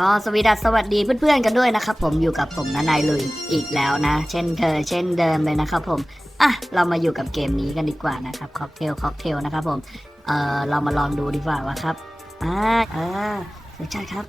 ก็สวีดัสสวัสดีเพื่อนๆกันด้วยนะครับผมอยู่กับผมนะนายลุยอีกแล้วนะ เช่นเคยเช่นเดิมเลยนะครับผมอะเรามาอยู่กับเกมนี้กันดีกว่านะครับค็อกเทลค็อกเทลนะครับผมเออเรามาลองดูดีกว่าว่าครับอ่าเออสุดยอดครับ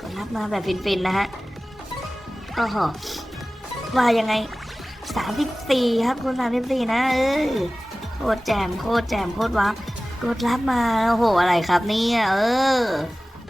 กดรับมาแบบฟินๆนะฮะโอ้โหว่ายังไงสามสิบสี่ครับคุณสามสิบสี่นะเออโคตรแจมโคตรแจมโคตรว้าวกดรับมาโอ้โหอะไรครับเนี่ยเออ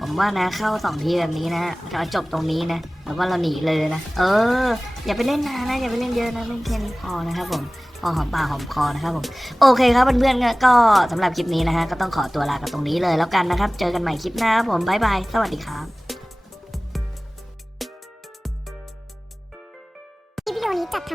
ผมว่านะเข้าสองทีแบบนี้นะเราจบตรงนี้นะแล้วว่าเราหนีเลยนะ เออ อย่าไปเล่นนานนะอย่าไปเล่นเยอะนะเล่นแค่นี้พอนะครับผมพอหอมปากหอมคอนะครับผมโอเคครับเพื่อนๆก็สำหรับคลิปนี้นะฮะก็ต้องขอตัวลากันตรงนี้เลยแล้วกันนะครับ เจอกันใหม่คลิปหน้าครับผมบ๊ายบายสวัสดีครับ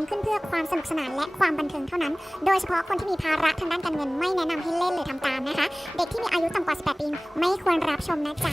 ขึ้นเพื่อความสนุกสนานและความบันเทิงเท่านั้น โดยเฉพาะคนที่มีภาระทางด้านการเงินไม่แนะนำให้เล่นหรือทำตามนะคะ เด็กที่มีอายุต่ำกว่า 18 ปีไม่ควรรับชมนะจ๊ะ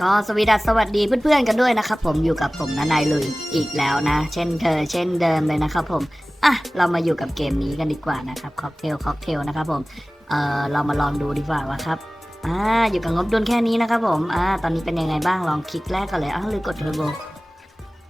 ก็สวีดัสสวัสดีเพื่อนๆกันด้วยนะครับผมอยู่กับผมนะนายลุยอีกแล้วนะ เช่นเคยเช่นเดิมเลยนะครับผมอะเรามาอยู่กับเกมนี้กันดีกว่านะครับค็อกเทลค็อกเทลนะครับผมเออเรามาลองดูดีกว่าว่าครับอ่าอยู่กับงบดุลแค่นี้นะครับผมอ่าตอนนี้เป็นยังไงบ้างลองคลิกแรกก่อนเลยอ้าวลืมกดเทอร์โบ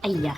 ไอ้ยะ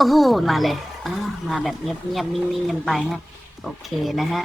โอ้โหมาเลยอ่ามาแบบเงียบๆนิ่งๆกันไปฮะ โอเคนะฮะ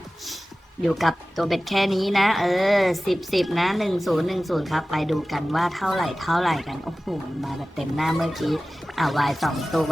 อยู่กับตัวเบ็ดแค่นี้นะ เออสิบสิบนะหนึ่งศูนย์หนึ่งศูนย์ครับ ไปดูกันว่าเท่าไหร่เท่าไหร่กัน โอ้โห มาแบบเต็มหน้าเมื่อกี้ อ่าวายสองตัว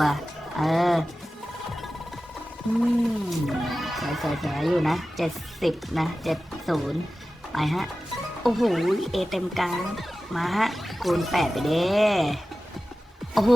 เอออืมสวยสวยสวยอยู่นะเจ็ดสิบนะเจ็ดศูนย์ไปฮะ โอ้โห เอเต็มกลาง มาฮะ คูณแปดไปเด้ โอ้โห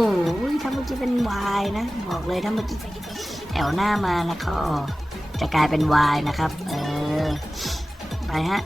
ถ้าเมื่อกี้เป็นวายนะ บอกเลยถ้าเมื่อกี้แอวหน้ามานะก็จะกลายเป็น y นะครับ เออ ไปฮะ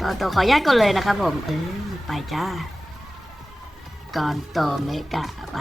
ก็ตัวขอญาตก่อนเลยนะครับ ผม เออ ไปจ้า ก่อนโตเมกะไป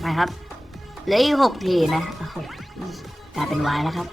ไปครับเหลืออีกหกทีนะหกลายเป็น y นะครับ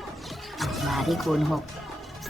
มาที่คูณหก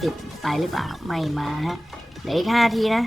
สิบไปหรือเปล่า ไม่มาฮะ เหลืออีกห้าทีนะ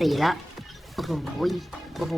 สี่แล้ว โอ้โหโอ้โห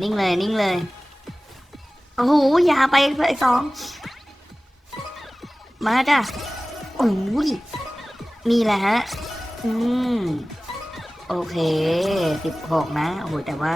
นิ่งเลยนิ่งเลยโอ้โหอยาไปไปสองมาจ้ะโอ้ยนี่แหละฮะอืมโอเคสิบหกนะโอ้โหแต่ว่า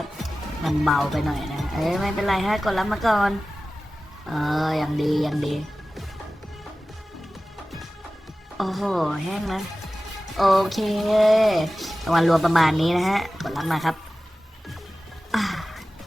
มันเบาไปหน่อยนะเอ้ยไม่เป็นไรฮะกดรับมาก่อน เออยังดียังดี โอ้โห แห้งนะ โอเครางวัลรวมประมาณนี้นะฮะกดรับมาครับ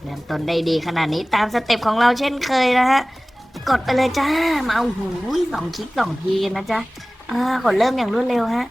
เริ่มต้นได้ดีขนาดนี้ตามสเต็ปของเราเช่นเคยนะฮะ กดไปเลยจ้า มาโอ้โหสองคลิกสองทีนะจ๊ะอ่ากดเริ่มอย่างรวดเร็วฮะ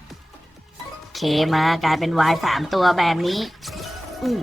เคมากลายเป็นวายสามตัวแบบนี้ อืม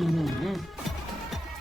อืม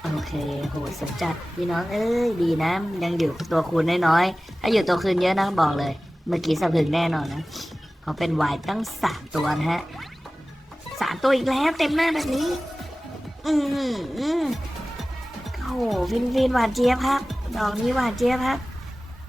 โอเคโหสุดจัดพี่น้องเอ้ยดีนะ ยังอยู่ตัวคูณน้อยๆถ้าอยู่ตัวคูณเยอะนะบอกเลย เมื่อกี้สะพึงแน่นอนนะ เขาเป็นวายตั้งสามตัวนะฮะสามตัวอีกแล้วเต็มหน้าแบบนี้ อืมอืมโอ้โหฟินฟินหวานเจี๊ยบครับ ดอกนี้หวานเจี๊ยบครับ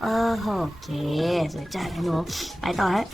เออโอเค สวยจัดนะหนูไปต่อฮะ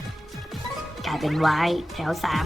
กลายเป็นวายแถวสาม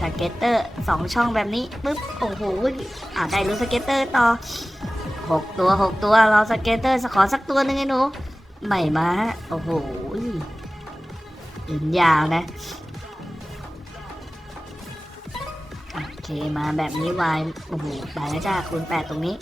สเก็ตเตอร์สองช่องแบบนี้ปึ๊บโอ้โหอ่าได้รู้สเก็ตเตอร์ต่อหกตัวหกตัวเรอสเก็ตเตอร์ขอสักตัวหนึ่งไอ้หนูใหม่มาฮะโอ้โห ยืนยาวนะ โอเคมาแบบนี้วายโอ้โหไปแล้วจ้าคูณแปดตรงนี้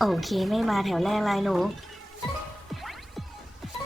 โอเคไม่มาแถวแรกลายหนู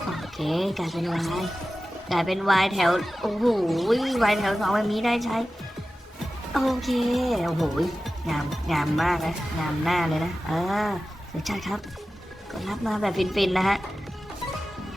โอเคกลายเป็นวายกลายเป็นวายแถว โอ้โหวายแถวสองแบบนี้ได้ใช้ โอเค โอ้โหงามงามมากนะ งามหน้าเลยนะ เออสุดยอดครับ ก็รับมาแบบฟินๆนะฮะ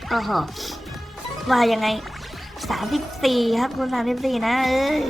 โอ้โหว่ายังไง สามสิบสี่ครับคุณสามสิบสี่นะเออ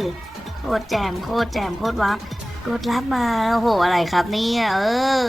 โคตรแจมโคตรแจมโคตรว้าวกดรับมาโอ้โหอะไรครับเนี่ยเออ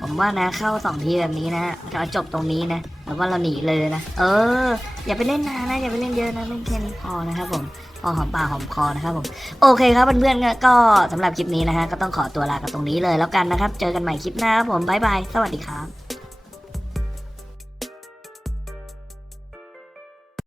ผมว่านะเข้าสองทีแบบนี้นะเราจบตรงนี้นะแล้วว่าเราหนีเลยนะเออ อย่าไปเล่นนานนะอย่าไปเล่นเยอะนะเล่นแค่นี้พอนะครับผมพอหอมปากหอมคอนะครับผมโอเคครับเพื่อนๆก็สำหรับคลิปนี้นะฮะก็ต้องขอตัวลากันตรงนี้เลยแล้วกันนะครับ เจอกันใหม่คลิปหน้าครับผมบ๊ายบายสวัสดีครับ